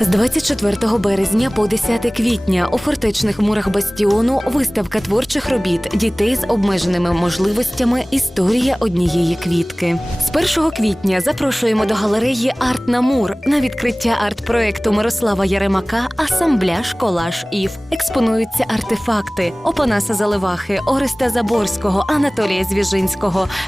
З 24 березня по 10 квітня у фортечних мурах бастіону виставка творчих робіт дітей з обмеженими можливостями Історія однієї квітки. З 1 квітня запрошуємо до галереї Арт на Мур на відкриття арт-проекту Мирослава Яремака Асамбляж Колаж Ів. Експонуються артефакти Опанаса Заливахи, Ореста Заборського, Анатолія Звіжинського,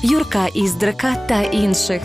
Юрка Іздрика та інших.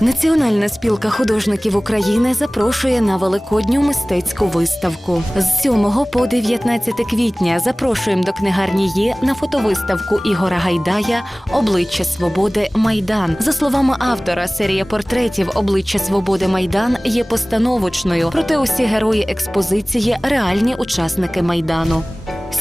Національна спілка художників України запрошує на великодню мистецьку виставку. З 7 по 19 квітня запрошуємо до книгарні Є на фотовиставку Ігора Гайдая Обличчя свободи Майдан. За словами автора, серія портретів Обличчя свободи Майдан є постановочною, проте усі герої експозиції реальні учасники майдану.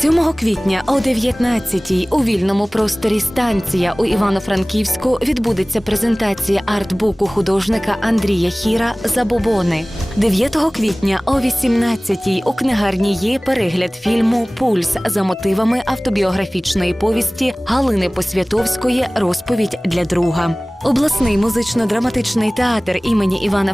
7 квітня о 19-й у вільному просторі станція у Івано-Франківську відбудеться презентація артбуку художника Андрія Хіра Забобони. 9 квітня о 18-й у книгарні є перегляд фільму Пульс за мотивами автобіографічної повісті Галини Посвятовської Розповідь для друга. Обласний музично-драматичний театр імені Івана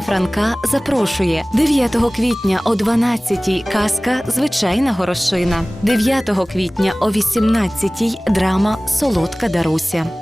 Франка запрошує 9 квітня о 12-й казка Звичайна горошина, 9 квітня о 18-й драма Солодка Даруся.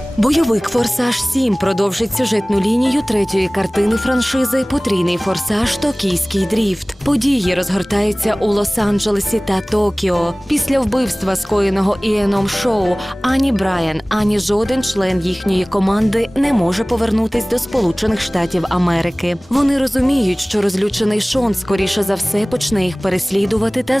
Бойовик Форсаж 7 продовжить сюжетну лінію третьої картини франшизи Потрійний форсаж Токійський дріфт. Події розгортаються у Лос-Анджелесі та Токіо. Після вбивства скоєного Іеном Шоу ані Брайан, ані жоден член їхньої команди не може повернутись до Сполучених Штатів Америки. Вони розуміють, що розлючений Шон скоріше за все почне їх переслідувати та,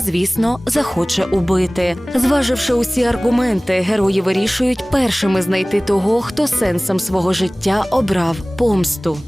звісно, захоче убити. Зваживши усі аргументи, герої вирішують першими знайти того, хто сенсом свого життя обрав помсту.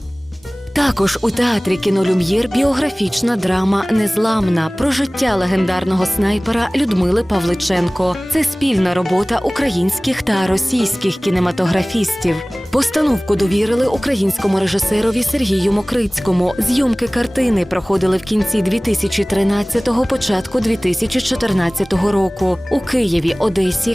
Також у театрі кінолюм'єр біографічна драма Незламна про життя легендарного снайпера Людмили Павличенко. Це спільна робота українських та російських кінематографістів. Постановку довірили українському режисерові Сергію Мокрицькому. Зйомки картини проходили в кінці 2013-го, початку 2014 року у Києві, Одесі,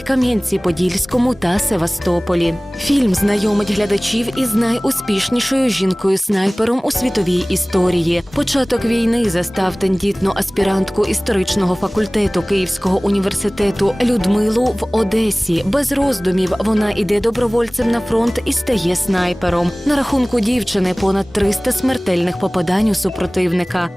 Кам'янці-Подільському та Севастополі. Фільм знайомить глядачів із найуспішнішою жінкою снайпером у світовій історії. Початок війни застав тендітну аспірантку історичного факультету Київського університету Людмилу в Одесі. Без роздумів вона іде добровольцем на фронт і стає снайпером. На рахунку дівчини понад 300 смертельних попадань у супротивника,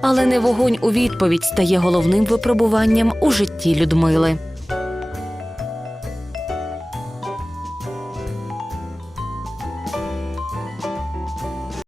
але не вогонь у відповідь стає головним випробуванням у житті Людмили.